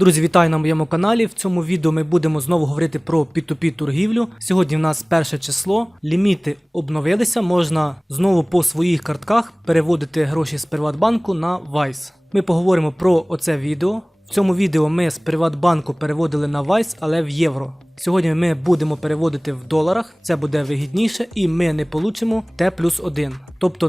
Друзі, вітаю на моєму каналі. В цьому відео ми будемо знову говорити про P2P торгівлю. Сьогодні в нас перше число. Ліміти обновилися. Можна знову по своїх картках переводити гроші з Приватбанку на Vice. Ми поговоримо про оце відео. В цьому відео ми з Приватбанку переводили на Vice, але в євро. Сьогодні ми будемо переводити в доларах, це буде вигідніше, і ми не получимо Т плюс 1. Тобто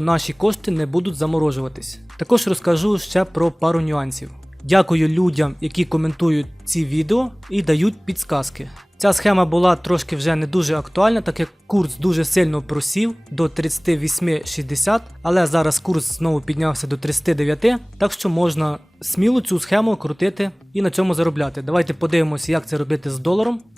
наші кошти не будуть заморожуватись. Також розкажу ще про пару нюансів. Дякую людям, які коментують ці відео і дають підсказки. Ця схема була трошки вже не дуже актуальна, так як курс дуже сильно просів до 38,60, але зараз курс знову піднявся до 39, так що можна сміло цю схему крутити і на цьому заробляти. Давайте подивимося, як це робити з доларом.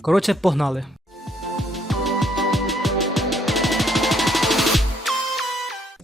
Коротше, погнали.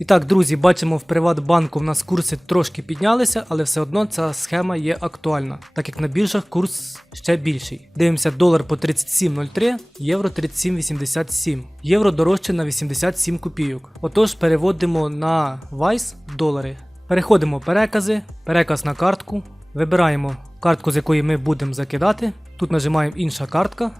І так, друзі, бачимо в Приватбанку в нас курси трошки піднялися, але все одно ця схема є актуальна, так як на біржах курс ще більший. Дивимося, долар по 37.03, євро 37.87, євро дорожче на 87 копійок. Отож, переводимо на Vice долари. Переходимо перекази, переказ на картку, вибираємо картку, з якої ми будемо закидати. Тут нажимаємо інша картка.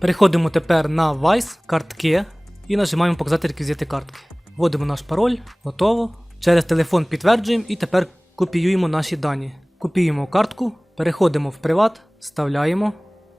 Переходимо тепер на Vice, картки і нажимаємо показати реквізити картки. Вводимо наш пароль, готово. Через телефон підтверджуємо і тепер копіюємо наші дані. Копіюємо картку, переходимо в приват, вставляємо,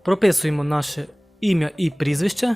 прописуємо наше ім'я і прізвище.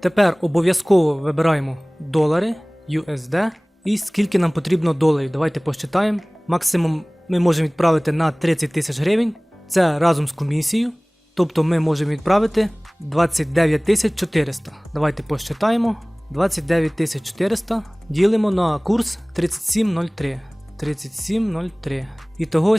Тепер обов'язково вибираємо долари, USD і скільки нам потрібно доларів. Давайте посчитаємо. Максимум ми можемо відправити на 30 тисяч гривень. Це разом з комісією. Тобто ми можемо відправити 29 400. Давайте посчитаємо. 29 400 ділимо на курс 3703. 3703. Ітого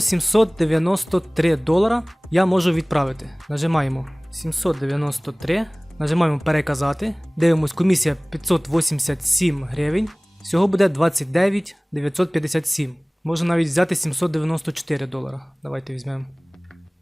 793 долара я можу відправити. Нажимаємо 793. Нажимаємо переказати. Дивимось, комісія 587 гривень. Всього буде 29 957. Можна навіть взяти 794 долара. Давайте візьмемо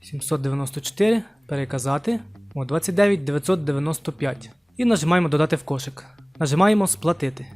794. Переказати. О, 29 995. І нажимаємо додати в кошик. Нажимаємо сплатити.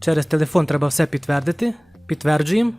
Через телефон треба все підтвердити. Підтверджуємо.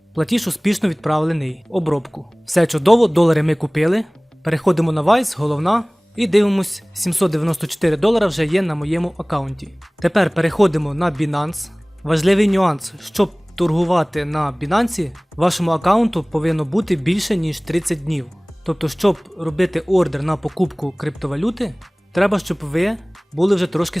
Платіж успішно відправлений. Обробку. Все чудово, долари ми купили. Переходимо на Vice, головна. І дивимось, 794 долара вже є на моєму аккаунті. Тепер переходимо на Binance. Важливий нюанс, щоб торгувати на Binance, вашому аккаунту повинно бути більше ніж 30 днів. Тобто, щоб робити ордер на покупку криптовалюти, треба, щоб ви були вже трошки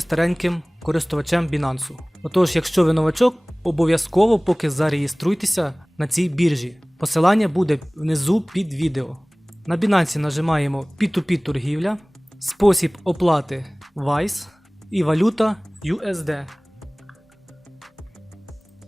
стареньким користувачем Binance. Отож, якщо ви новачок, обов'язково поки зареєструйтеся на цій біржі. Посилання буде внизу під відео. На Binance нажимаємо P2P торгівля, спосіб оплати Vice і валюта USD.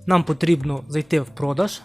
Нам потрібно зайти в продаж,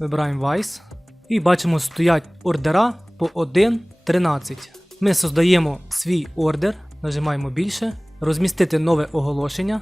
вибираємо Vice і бачимо, стоять ордера по 1.13. Ми создаємо свій ордер, нажимаємо більше, розмістити нове оголошення.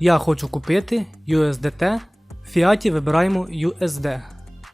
Я хочу купити USDT. В фіаті вибираємо USD.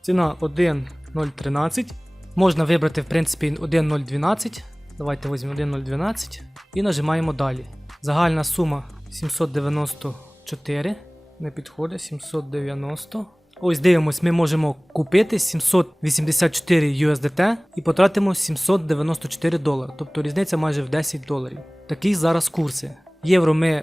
Ціна 1.013. Можна вибрати, в принципі, 1.012. Давайте візьмемо 1.012 і нажимаємо далі. Загальна сума 794. Не підходить 790. Ось дивимось, ми можемо купити 784 USDT і потратимо 794 долари. Тобто різниця майже в 10 доларів. Такі зараз курси. Євро ми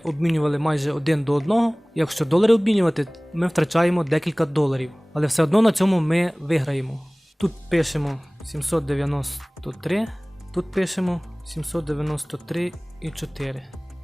обмінювали майже один до одного. Якщо долари обмінювати, ми втрачаємо декілька доларів. Але все одно на цьому ми виграємо. Тут пишемо 793, тут пишемо 793,4.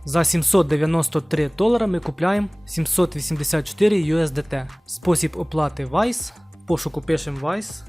За 793 долара ми купляємо 784 USDT. Спосіб оплати Vice. В пошуку пишемо Vice.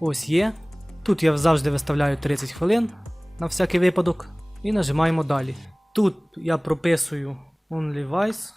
Ось є. Тут я завжди виставляю 30 хвилин на всякий випадок. І нажимаємо далі. Тут я прописую Only Vice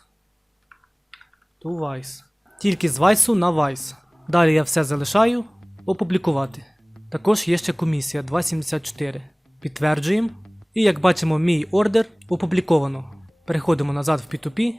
to Vice. Тільки з Vice на Vice. Далі я все залишаю. Опублікувати. Також є ще комісія 2.74. Підтверджуємо. І як бачимо, мій ордер опубліковано. Переходимо назад в P2P.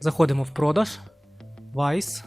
Заходимо в продаж. Vice.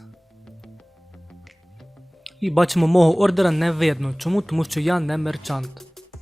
І бачимо, мого ордера не видно. Чому? Тому що я не мерчант.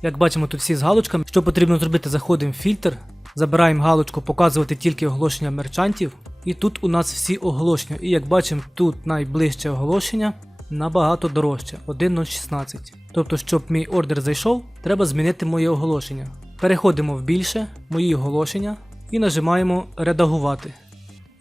Як бачимо, тут всі з галочками. Що потрібно зробити, заходимо в фільтр, забираємо галочку, показувати тільки оголошення мерчантів. І тут у нас всі оголошення. І як бачимо, тут найближче оголошення набагато дорожче 1.016. Тобто, щоб мій ордер зайшов, треба змінити моє оголошення. Переходимо в більше, мої оголошення і нажимаємо редагувати.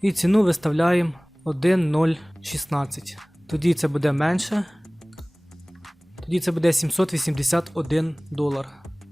І ціну виставляємо 1.016. Тоді це буде менше. Тоді це буде 781 долар.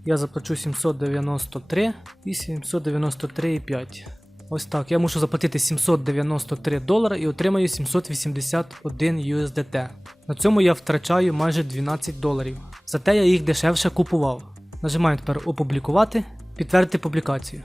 Я заплачу 793 і 793,5. Ось так. Я мушу заплатити 793 долара і отримаю 781 USDT. На цьому я втрачаю майже 12 доларів. Зате я їх дешевше купував. Нажимаю тепер опублікувати, підтвердити публікацію.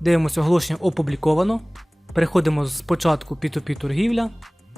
Дивимося оголошення опубліковано. Переходимо спочатку P2P торгівля,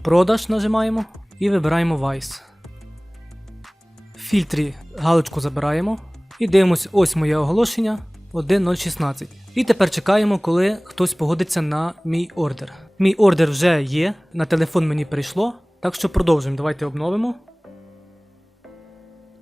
продаж нажимаємо і вибираємо Vice. В фільтрі галочку забираємо і дивимося ось моє оголошення 1.016. І тепер чекаємо, коли хтось погодиться на мій ордер. Мій ордер вже є, на телефон мені прийшло, так що продовжуємо. Давайте обновимо.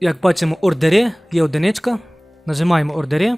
Як бачимо, ордери є одиничка. Нажимаємо ордери.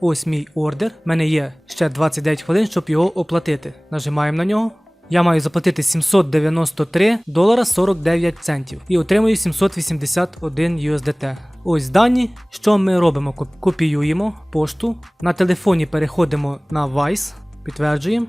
Ось мій ордер. У мене є ще 29 хвилин, щоб його оплатити. Нажимаємо на нього. Я маю заплатити 793 долара 49 центів і отримую 781 USDT. Ось дані. Що ми робимо? Копіюємо пошту. На телефоні переходимо на Vice, підтверджуємо.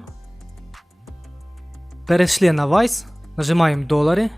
Перейшли на Vice, нажимаємо долари,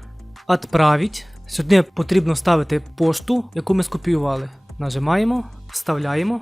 Отправить. Сюди потрібно вставити пошту, яку ми скопіювали. Нажимаємо, вставляємо.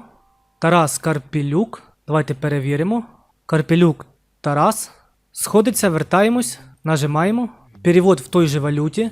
Тарас Карпілюк. Давайте перевіримо. Карпілюк Тарас. Сходиться, вертаємось, нажимаємо. Перевод в той же валюті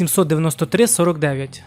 793,49.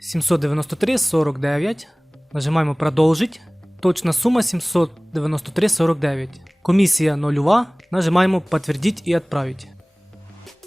793,49. Нажимаємо продовжить. Точна сума 793,49. Комісія нульова. Нажимаємо підтвердіть і відправить.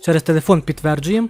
Через телефон підтверджуємо.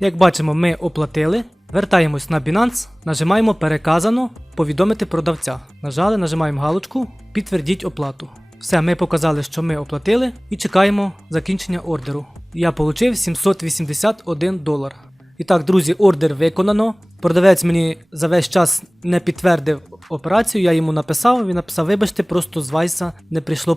Як бачимо, ми оплатили. Вертаємось на Binance, нажимаємо Переказано, повідомити продавця. Нажали, нажимаємо галочку, підтвердіть оплату. Все, ми показали, що ми оплатили, і чекаємо закінчення ордеру. Я отримав 781 долар. І так, друзі, ордер виконано. Продавець мені за весь час не підтвердив операцію, я йому написав. Він написав: вибачте, просто з Вайса не прийшло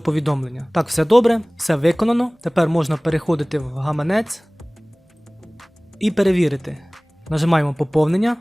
повідомлення. Так, все добре, все виконано. Тепер можна переходити в гаманець і перевірити. Нажимаємо поповнення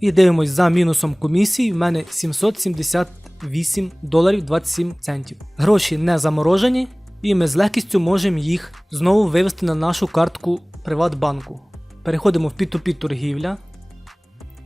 і дивимось за мінусом комісії. В мене 778 доларів 27 центів. Гроші не заморожені, і ми з легкістю можемо їх знову вивести на нашу картку Приватбанку. Переходимо в P2P торгівля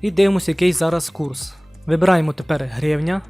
і дивимося, який зараз курс. Вибираємо тепер гривня.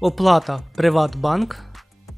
Оплата Приватбанк.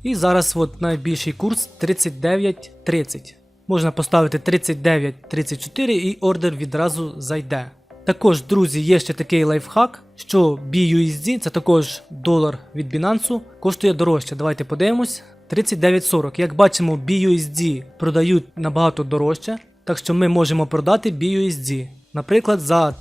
І зараз от найбільший курс 39.30. Можна поставити 39.34 і ордер відразу зайде. Також, друзі, є ще такий лайфхак, що BUSD, це також долар від Binance, коштує дорожче. Давайте подивимось. 39.40. Як бачимо, BUSD продають набагато дорожче, так що ми можемо продати BUSD. Наприклад, за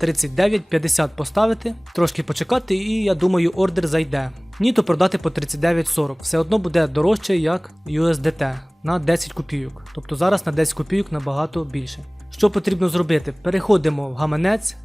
39.50 поставити, трошки почекати, і я думаю, ордер зайде. Ні, то продати по 39.40. Все одно буде дорожче, як USDT на 10 копійок. Тобто зараз на 10 копійок набагато більше. Що потрібно зробити? Переходимо в гаманець,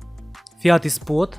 Fiat і Spot,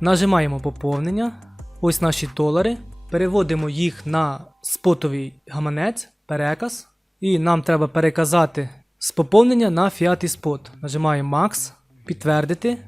нажимаємо поповнення. Ось наші долари. Переводимо їх на спотовий гаманець, переказ. І нам треба переказати з поповнення на Fiat Spot. Нажимаємо Max, підтвердити.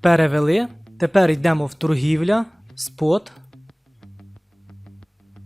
Перевели. Тепер йдемо в торгівля, Spot.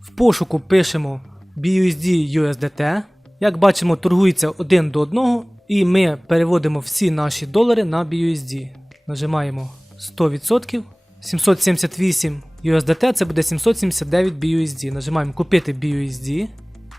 В пошуку пишемо BUSD USDT. Як бачимо, торгується один до одного, і ми переводимо всі наші долари на BUSD. Нажимаємо 100%. 778 USDT це буде 779 BUSD. Нажимаємо купити BUSD.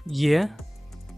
Є.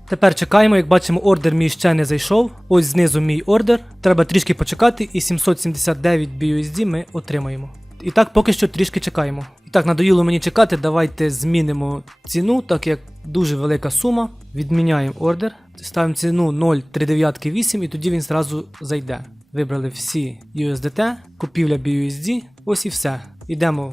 Тепер чекаємо, як бачимо, ордер мій ще не зайшов. Ось знизу мій ордер. Треба трішки почекати, і 779 BUSD ми отримаємо. І так, поки що трішки чекаємо. І так, надоїло мені чекати, давайте змінимо ціну, так як дуже велика сума. Відміняємо ордер. Ставимо ціну 0,398 і тоді він зразу зайде. Вибрали всі USDT, купівля BUSD, ось і все. Йдемо в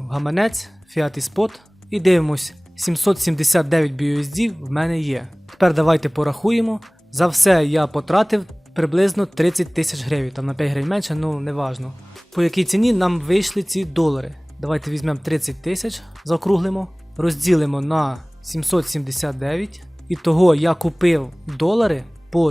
гаманець, Fiat Spot і дивимось. 779 BUSD в мене є. Тепер давайте порахуємо. За все я потратив приблизно 30 тисяч гривень, там на 5 гривень менше, ну важно. по якій ціні нам вийшли ці долари. Давайте візьмемо 30 тисяч, заокруглимо, розділимо на 779. І того я купив долари по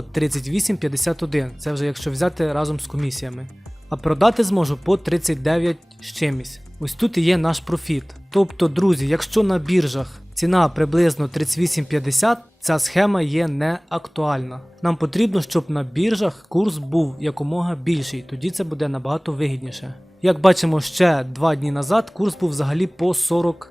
38,51. Це вже якщо взяти разом з комісіями. А продати зможу по 39 з чимось. Ось тут і є наш профіт. Тобто, друзі, якщо на біржах ціна приблизно 38,50, ця схема є не актуальна. Нам потрібно, щоб на біржах курс був якомога більший, тоді це буде набагато вигідніше. Як бачимо, ще 2 дні назад курс був взагалі по 40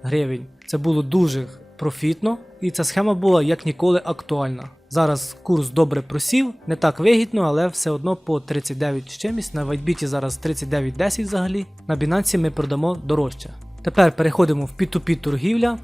гривень. Це було дуже профітно, і ця схема була як ніколи актуальна. Зараз курс добре просів, не так вигідно, але все одно по 39 з чимось. На Вайтбіті зараз 39.10 взагалі. На Binance ми продамо дорожче. Тепер переходимо в P2P торгівля,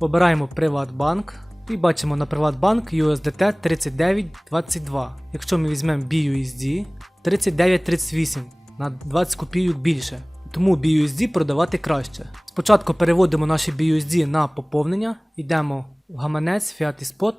обираємо Приватбанк і бачимо на Приватбанк USDT 39.22. Якщо ми візьмемо BUSD 39.38 на 20 копійок більше. Тому BUSD продавати краще. Спочатку переводимо наші BUSD на поповнення, йдемо в гаманець Fiat Spot,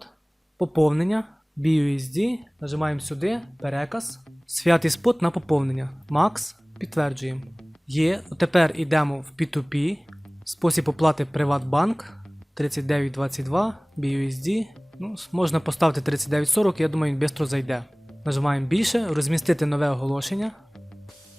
поповнення, BUSD, нажимаємо сюди, переказ, Fiat Spot на поповнення. Max, підтверджуємо. Є. Тепер йдемо в P2P, спосіб оплати Приватбанк 3922, BUSD. Ну, можна поставити 3940, я думаю, він швидко зайде. Нажимаємо більше, розмістити нове оголошення.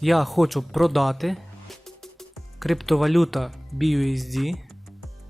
Я хочу продати криптовалюта BUSD.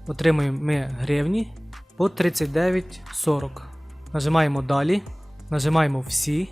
Отримуємо ми гривні по 39.40. Нажимаємо далі, нажимаємо всі.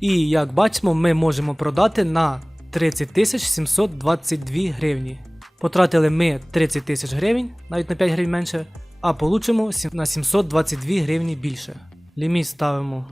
І як бачимо, ми можемо продати на 30 722 гривні. Потратили ми 30 тисяч гривень, навіть на 5 гривень менше, а получимо на 722 гривні більше. Ліміт ставимо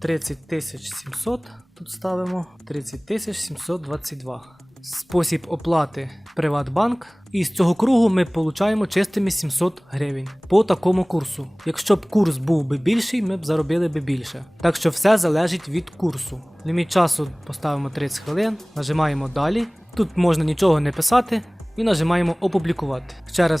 30 700, тут ставимо 30 722. Спосіб оплати Приватбанк. І з цього кругу ми получаємо чистими 700 гривень по такому курсу. Якщо б курс був би більший, ми б заробили би більше. Так що все залежить від курсу. Ліміт часу поставимо 30 хвилин, нажимаємо далі. Тут можна нічого не писати і нажимаємо опублікувати. Ще раз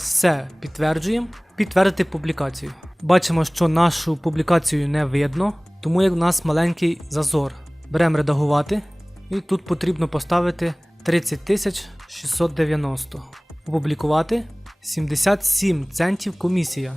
все підтверджуємо, підтвердити публікацію. Бачимо, що нашу публікацію не видно, тому як в нас маленький зазор. Беремо редагувати, і тут потрібно поставити 30 690. Опублікувати 77 центів комісія.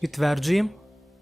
Підтверджуємо.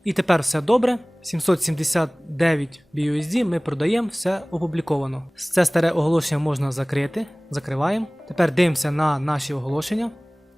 І тепер все добре. 779 BUSD ми продаємо, все опубліковано. Це старе оголошення можна закрити. Закриваємо. Тепер дивимося на наші оголошення.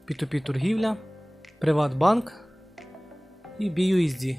P2P торгівля, Приватбанк і BUSD.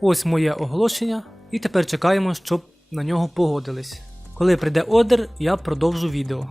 Ось моє оголошення. І тепер чекаємо, щоб на нього погодились. Коли прийде ордер, я продовжу відео.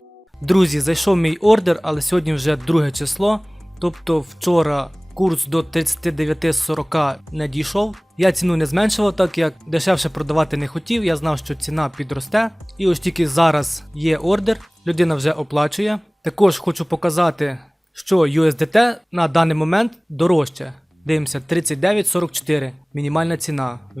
Друзі, зайшов мій ордер, але сьогодні вже друге число. Тобто вчора курс до 39.40 не дійшов. Я ціну не зменшував, так як дешевше продавати не хотів. Я знав, що ціна підросте. І ось тільки зараз є ордер, людина вже оплачує. Також хочу показати, що USDT на даний момент дорожче. Дивимося 39.44. Мінімальна ціна. В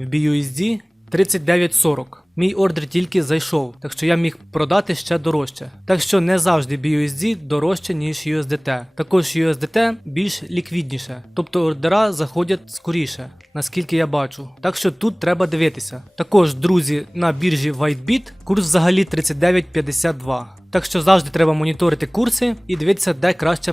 BUSD 39.40. Мій ордер тільки зайшов, так що я міг продати ще дорожче. Так що не завжди BUSD дорожче, ніж USDT. Також USDT більш ліквідніше, тобто ордера заходять скоріше, наскільки я бачу. Так що тут треба дивитися. Також, друзі, на біржі WhiteBit курс взагалі 39.52. Так що завжди треба моніторити курси і дивитися, де краще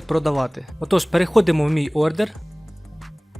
продавати. Отож, переходимо в мій ордер.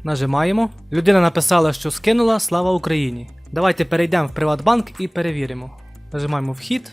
Нажимаємо. Людина написала, що скинула Слава Україні. Давайте перейдемо в Приватбанк і перевіримо. Нажимаємо вхід.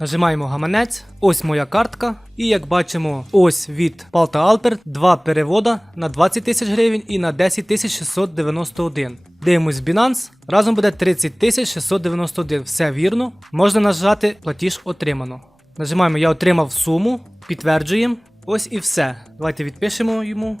Нажимаємо гаманець. Ось моя картка. І як бачимо, ось від Палта Алпер два перевода на 20 тисяч гривень і на 10 691. Дивимось Binance. Разом буде 30 691. Все вірно. Можна нажати платіж отримано. Нажимаємо Я отримав суму. Підтверджуємо. Ось і все. Давайте відпишемо йому.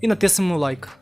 І натиснемо лайк.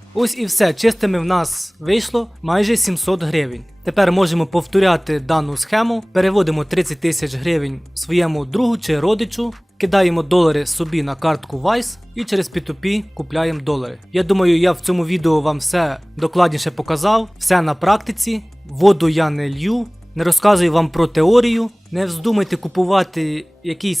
Ось і все. Чистими в нас вийшло майже 700 гривень. Тепер можемо повторяти дану схему, переводимо 30 тисяч гривень своєму другу чи родичу, кидаємо долари собі на картку Vice і через P2P купляємо долари. Я думаю, я в цьому відео вам все докладніше показав, все на практиці. Воду я не лью, не розказую вам про теорію. Не вздумайте купувати якісь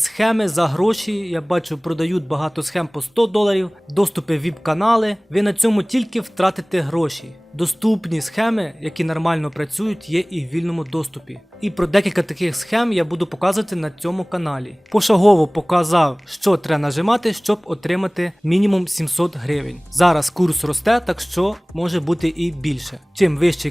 схеми за гроші. Я бачу, продають багато схем по 100 доларів, доступи в віп-канали. Ви на цьому тільки втратите гроші. Доступні схеми, які нормально працюють, є і в вільному доступі. І про декілька таких схем я буду показувати на цьому каналі. Пошагово показав, що треба нажимати, щоб отримати мінімум 700 гривень. Зараз курс росте, так що може бути і більше. Чим вищий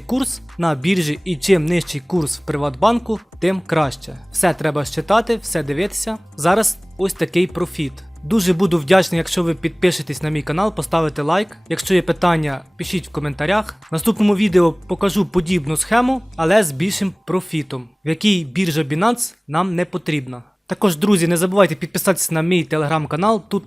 курс на біржі і чим нижчий курс в Приватбанку, тим краще. Все треба считати, все дивитися. Зараз ось такий профіт. Дуже буду вдячний, якщо ви підпишетесь на мій канал, поставите лайк. Якщо є питання, пишіть в коментарях. В наступному відео покажу подібну схему, але з більшим профітом, в якій біржа Binance нам не потрібна. Також, друзі, не забувайте підписатися на мій телеграм-канал. Тут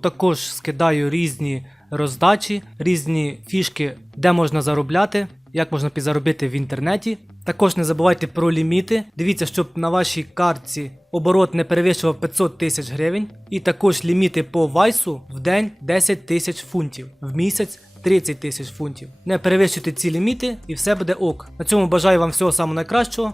також скидаю різні роздачі, різні фішки, де можна заробляти, як можна підзаробити в інтернеті. Також не забувайте про ліміти. Дивіться, щоб на вашій картці оборот не перевищував 500 тисяч гривень. І також ліміти по вайсу в день 10 тисяч фунтів, в місяць 30 тисяч фунтів. Не перевищуйте ці ліміти і все буде ок. На цьому бажаю вам всього самого найкращого.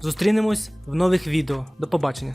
Зустрінемось в нових відео. До побачення.